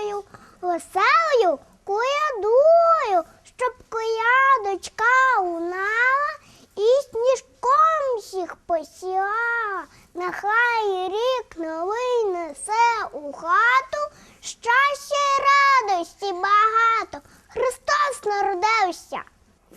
святою, веселою коядою, щоб коядочка унала і сніжком всіх посіла. Нехай рік новий несе у хату щастя й радості багато. Христос народився.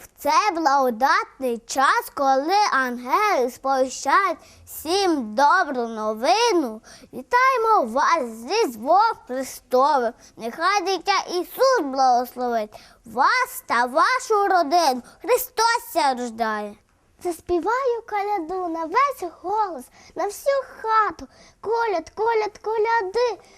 В цей благодатний час, коли ангели сповіщають всім добру новину, вітаємо вас з Різдвом Христовим. Нехай дитя Ісус благословить вас та вашу родину. Христос ся рождає. Заспіваю коляду на весь голос, на всю хату. Коляд, коляд, коляди,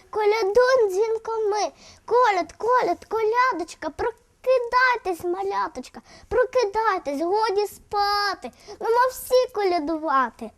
колядун дзвінкоми. Коляд, коляд, колядочка, прокидайтесь, маляточка, прокидайтесь, годі спати. Нема ма всі колядувати.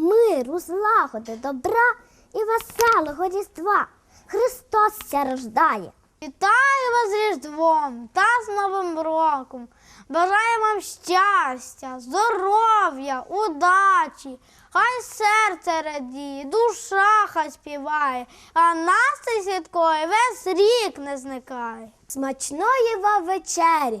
Злагоди, добра і веселого різдва. Христос ся рождає. Вітаю вас з Різдвом та з Новим роком. Бажаю вам щастя, здоров'я, удачі. Хай серце радіє, душа хай співає, а настрій святкої весь рік не зникає. Смачної вам вечері,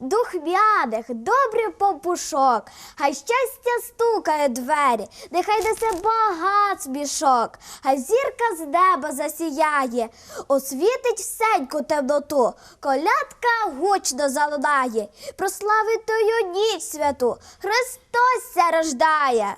духмяних, добрий попушок, хай щастя стукає двері, нехай несе багат смішок, хай зірка з неба засіяє, освітить всеньку темноту, колядка гучно залунає, прославить тою ніч святу, Христос рождає.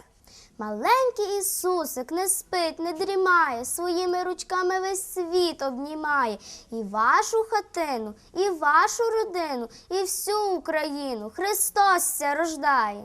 Маленький Ісусик не спить, не дрімає, своїми ручками весь світ обнімає. І вашу хатину, і вашу родину, і всю Україну Христос ся рождає.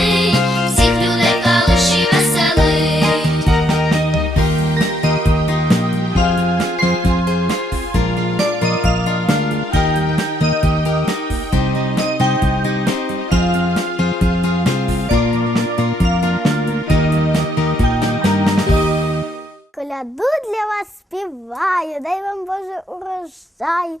Співаю, дай вам Боже урожаю,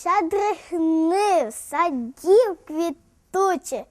щедрих гнив, садів квітучі,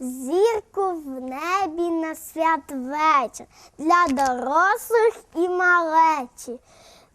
зірку в небі на святвечір для дорослих і малечі.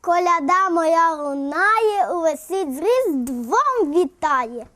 Коляда моя лунає, увесь світ з Різдвом вітає.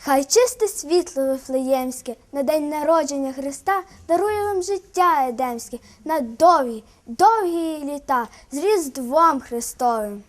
Хай чисте світло вифлеємське на день народження Христа дарує вам життя едемське на довгі, довгі літа з Різдвом Христовим.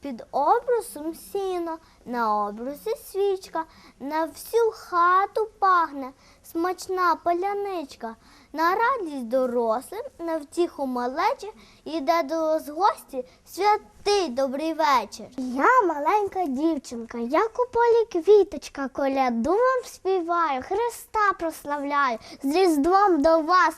Під обрусом сіно, на обрусі свічка, на всю хату пахне смачна поляничка. На радість дорослим, на втіху малечі, йде до вас гості святий добрий вечір. Я маленька дівчинка, як у полі квіточка, коляду вам співаю, Христа прославляю, з Різдвом до вас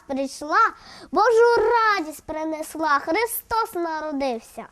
прийшла, Божу радість принесла, Христос народився.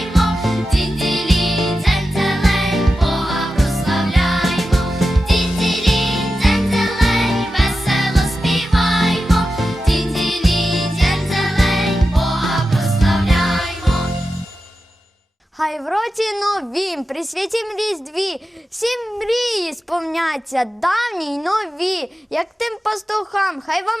Хай в році новім, при святім різдві, всі мрії сповняться, давні й нові, як тим пастухам, хай вам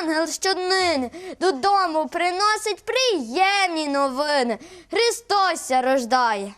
ангел щоднини додому приносить приємні новини. Христос рождає.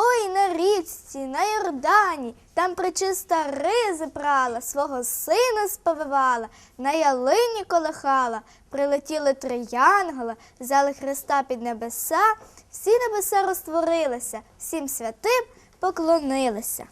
Ой, на річці, на Йордані, там причиста ризи брала, свого сина сповивала, на ялині колихала, прилетіли три янгола, взяли Христа під небеса, всі небеса розтворилися, всім святим поклонилися.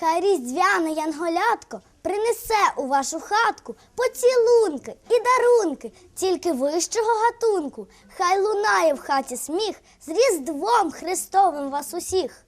Хай різдвяне янголятко принесе у вашу хатку поцілунки і дарунки, тільки вищого гатунку. Хай лунає в хаті сміх з Різдвом Христовим вас усіх.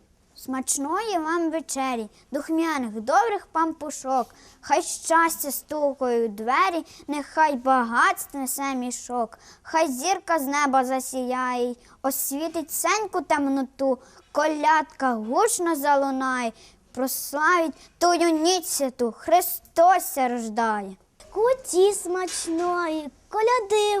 Смачної вам вечері, духмяних добрих пампушок, хай щастя стукають двері, нехай багатств несе мішок, хай зірка з неба засіяє, освітить сеньку темноту, колядка гучно залунає, прославить тую ніч святу, Христос ся рождає. Куті смачної, коляди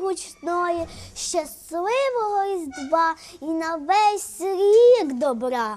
гучної, щасливого іздва і на весь рік добра.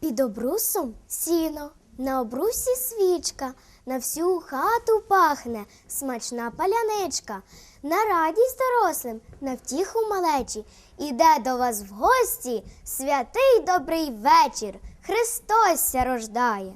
Під обрусом сіно, на обрусі свічка, на всю хату пахне смачна паляничка. На радість дорослим, на втіху малечі, іде до вас в гості святий добрий вечір. Христос ся рождає.